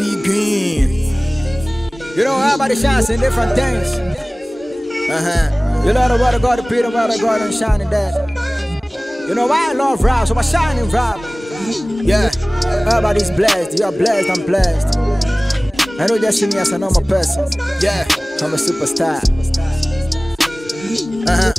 T Green. You know, everybody shines in different things. Uh huh. You know the word of God, the Peter, word of God, and shining that. You know I love rap, so I shine in rap. Yeah, everybody's blessed. You're blessed, I'm blessed. I don't just see me as a normal person. Yeah, I'm a superstar. Uh huh.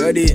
Ready?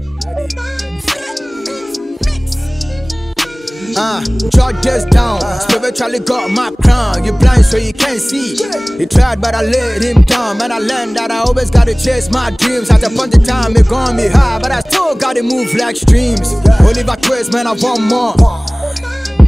Uh, jot this down. Spiritually got my crown. You blind so you can't see. He tried, but I let him down. Man, I learned that I always gotta chase my dreams. At a point in time, it got me high, but I still gotta move like streams. Oliver Twist, man, I want more.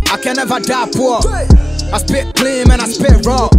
I can never die poor. I spit clean, man, I spit raw.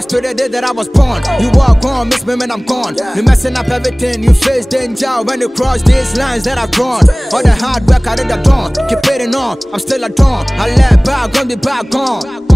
Blessed to the day that I was born. You walk on, miss me when I'm gone. You messing up everything, you face danger when you cross these lines that I've drawn. All the hard work I did, I done. Keep putting on, I'm still a dawn. I let back on the back on.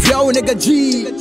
Flow nigga G.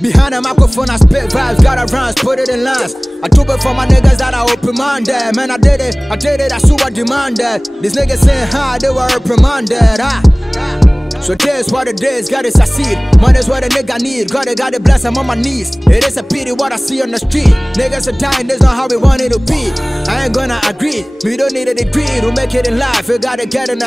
Behind the microphone, I spit vibes, gotta rhymes, put it in lines. I do it for my niggas that are open minded. Man, I did it, I did it, I super demanded. These niggas saying hi, they were reprimanded. Ah. So this what it is, gotta succeed. Money's what a nigga need, gotta gotta bless, I'm on my knees. It is a pity what I see on the street. Niggas are dying, that's not how we want it to be. I ain't gonna agree, we don't need a degree to make it in life. You gotta get in the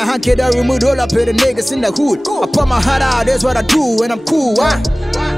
hanky, that remove all up here, the niggas in the hood. I put my heart out, that's what I do, and I'm cool, huh?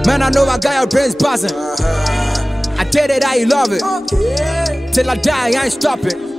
Man, I know I got your brains buzzing. I did it, I love it. Till I die, I ain't stopping.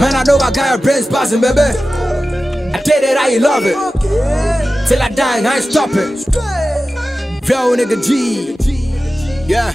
Man, I know I got your brains buzzing, baby. I did it, I love it. Till I die, I ain't stopping. Yo, nigga G. Yeah.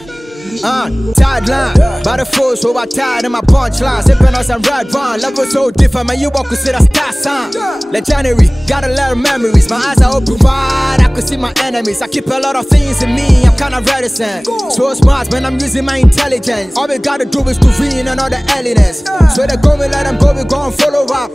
Uh, tired line, by the fool, so I tired in my punchline. Sipping on some red wine, level so different, man. You walk to see the star sign. Legendary, got a lot of memories. My eyes are open wide, I could see my enemies. I keep a lot of things in me, I'm kinda reticent. So smart, man, I'm using my intelligence. All we gotta do is to win the aliens. So they go, we let them go, we go and follow up.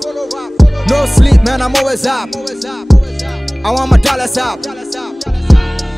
No sleep, man, I'm always up always up always up. I want my dollars up.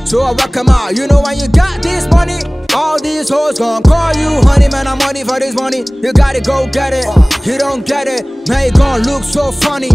So I rock 'em out. You know when you got this money, all these hoes gon' call you honey. Man, I'm money for this money. You gotta go get it. You don't get it, man, you gon' look so funny.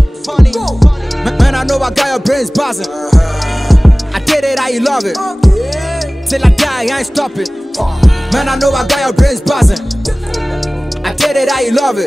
Man, man, I know I got your brains buzzing. I did it, I love it. Till I die, I ain't stopping. Man, I know I got your brains buzzing. I did it, I love it.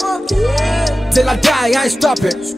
Till I die, I ain't stopping.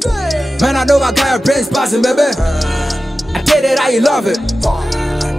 Man, I know I got your brains buzzing, baby. I it, love it.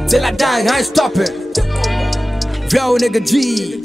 Till I die, I ain't stopping. Yo, nigga G.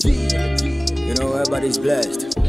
You know, everybody's blessed.